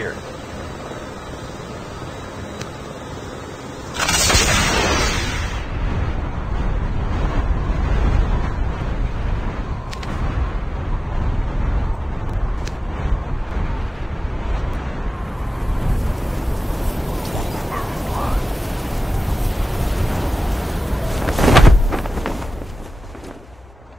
here.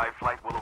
Live flight will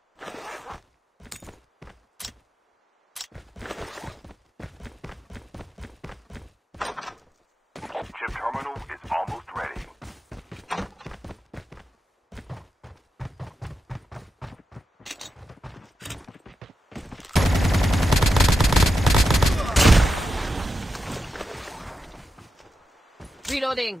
Changing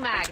mag.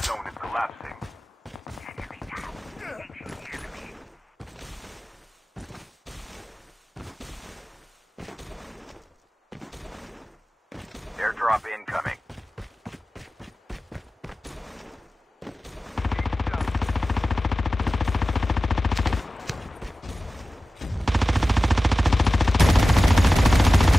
Airdrop incoming.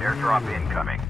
Airdrop incoming.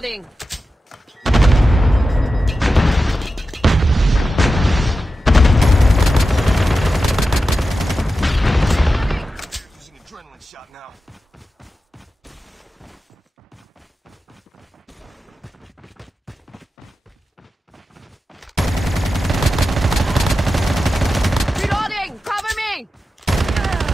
building.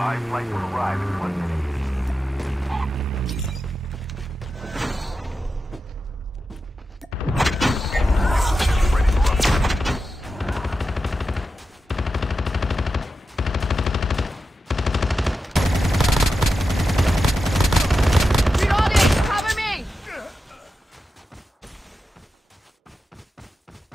Standby flight will arrive in one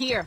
here.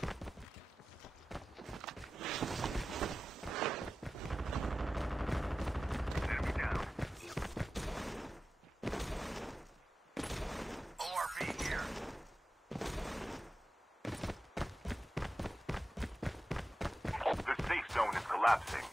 The safe zone is collapsing.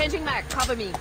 Changing back. cover me.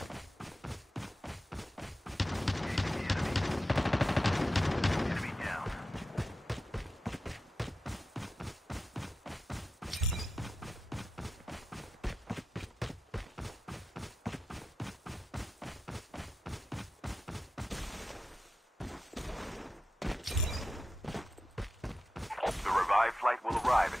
arrive at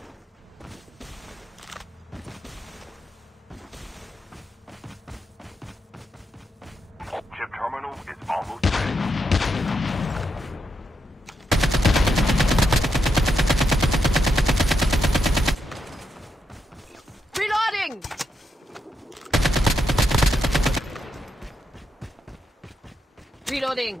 building.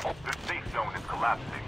The safe zone is collapsing.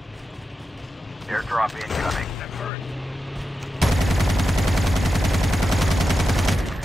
Airdrop incoming.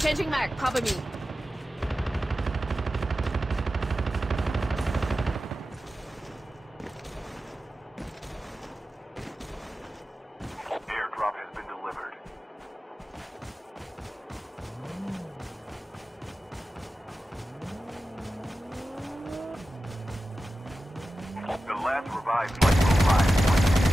Changing mag, cover me.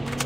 building.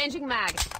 Changing mag.